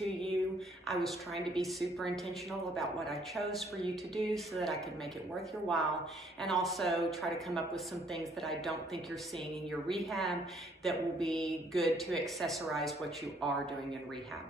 to you. I was trying to be super intentional about what I chose for you to do so that I could make it worth your while and also try to come up with some things that I don't think you're seeing in your rehab that will be good to accessorize what you are doing in rehab.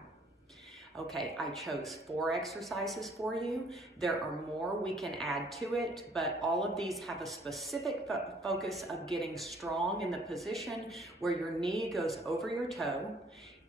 Okay, I chose four exercises for you. There are more we can add to it, but all of these have a specific fo focus of getting strong in the position where your knee goes over your toe.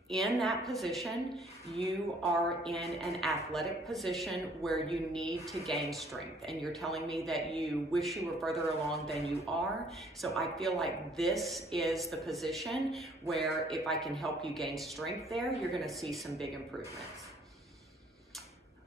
In that position, you are in an athletic position where you need to gain strength. And you're telling me that you wish you were further along than you are. So I feel like this is the position where if I can help you gain strength there, you're gonna see some big improvements.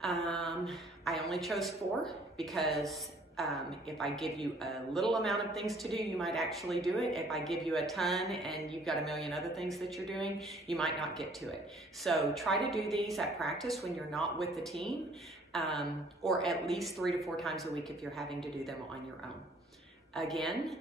Um, I only chose four because um, if I give you a little amount of things to do, you might actually do it. If I give you a ton and you've got a million other things that you're doing, you might not get to it. So try to do these at practice when you're not with the team, um, or at least three to four times a week if you're having to do them on your own. Again,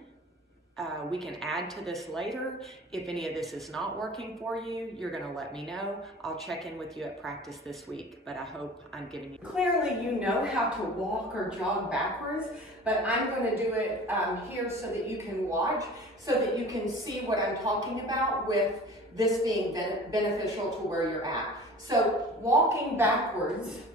uh, we can add to this later. If any of this is not working for you, you're gonna let me know. I'll check in with you at practice this week, but I hope I'm giving you. Clearly you know how to walk or jog backwards, but I'm gonna do it um, here so that you can watch, so that you can see what I'm talking about with this being ben beneficial to where you're at. So walking backwards,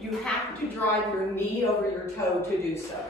you have to drive your knee over your toe to do so.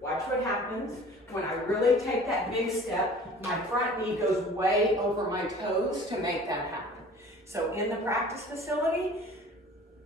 Watch what happens. When I really take that big step, my front knee goes way over my toes to make that happen. So in the practice facility,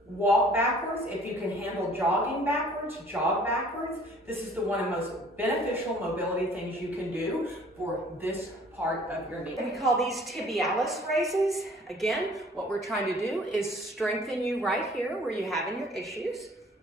walk backwards. If you can handle jogging backwards, jog backwards. This is the one of the most beneficial mobility things you can do for this part of your knee. We call these tibialis raises. Again, what we're trying to do is strengthen you right here where you're having your issues,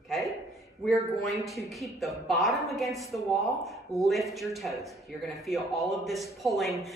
okay? We're going to keep the bottom against the wall, lift your toes. You're gonna feel all of this pulling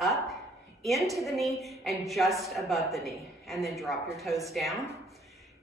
up into the knee and just above the knee. And then drop your toes down.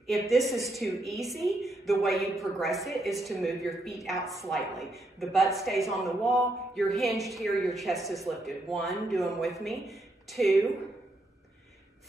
If this is too easy, the way you progress it is to move your feet out slightly. The butt stays on the wall, you're hinged here, your chest is lifted. One, do them with me. Two,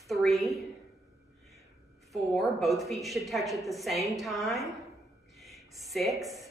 three, four, both feet should touch at the same time six,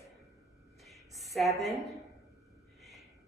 seven,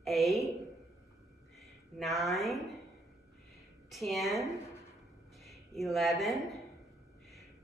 eight, nine, 10, 11,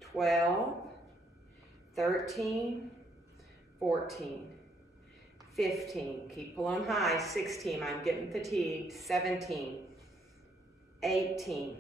12, 13, 14, 15, keep pulling high, 16, I'm getting fatigued, 17, 18,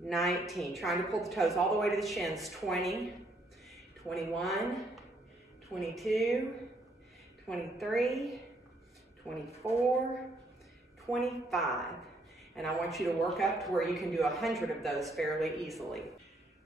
19, trying to pull the toes all the way to the shins, 20, 21, 22, 23, 24, 25. And I want you to work up to where you can do 100 of those fairly easily.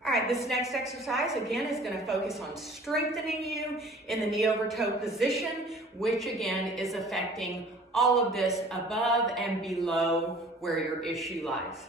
All right, this next exercise, again, is gonna focus on strengthening you in the knee over toe position, which again is affecting all of this above and below where your issue lies.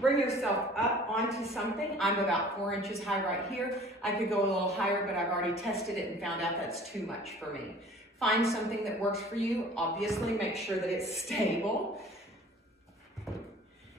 Bring yourself up onto something. I'm about four inches high right here. I could go a little higher, but I've already tested it and found out that's too much for me. Find something that works for you. Obviously, make sure that it's stable.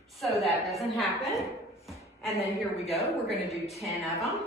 So that doesn't happen. And then here we go. We're gonna do 10 of them.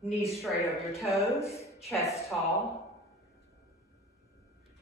Knees straight over your toes, chest tall.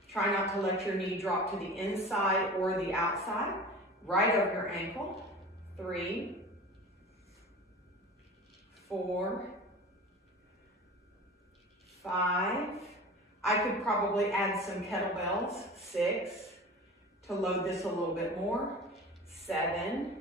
Try not to let your knee drop to the inside or the outside right over your ankle. Three, four, five. I could probably add some kettlebells. Six, to load this a little bit more. Seven,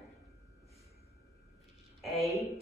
eight,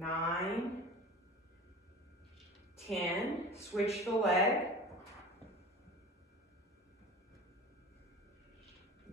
nine, ten. Switch the leg.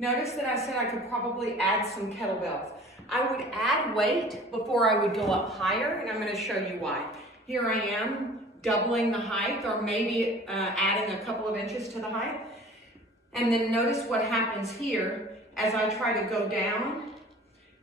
Notice that I said I could probably add some kettlebells. I would add weight before I would go up higher, and I'm gonna show you why. Here I am, doubling the height, or maybe uh, adding a couple of inches to the height. And then notice what happens here as I try to go down.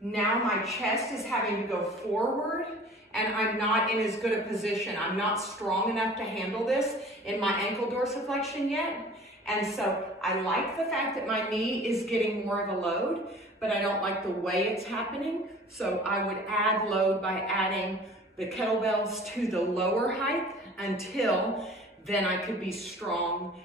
Now my chest is having to go forward and I'm not in as good a position. I'm not strong enough to handle this in my ankle dorsiflexion yet. And so I like the fact that my knee is getting more of a load, but I don't like the way it's happening. So I would add load by adding the kettlebells to the lower height until then I could be strong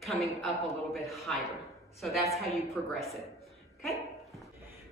coming up a little bit higher. So that's how you progress it, okay?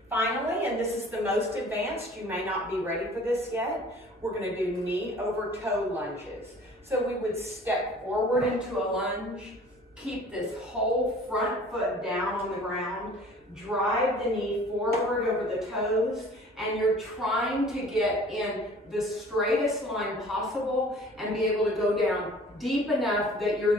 Finally, and this is the most advanced, you may not be ready for this yet, we're gonna do knee over toe lunges. So we would step forward into a lunge, keep this whole front foot down on the ground, drive the knee forward over the toes, and you're trying to get in the straightest line possible and be able to go down deep enough that your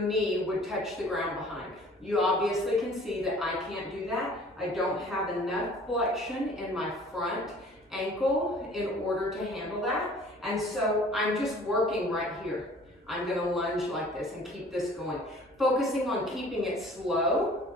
knee would touch the ground behind. You obviously can see that I can't do that. I don't have enough flexion in my front ankle in order to handle that. And so I'm just working right here. I'm gonna lunge like this and keep this going. Focusing on keeping it slow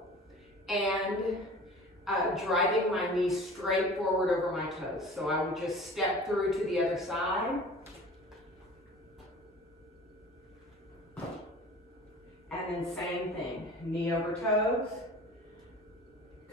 and uh, driving my knee straight forward over my toes. So I would just step through to the other side. And then same thing, knee over toes.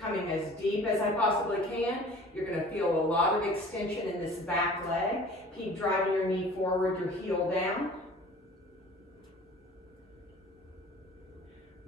Coming as deep as I possibly can. You're gonna feel a lot of extension in this back leg. Keep driving your knee forward, your heel down.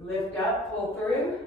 Lift up, pull through.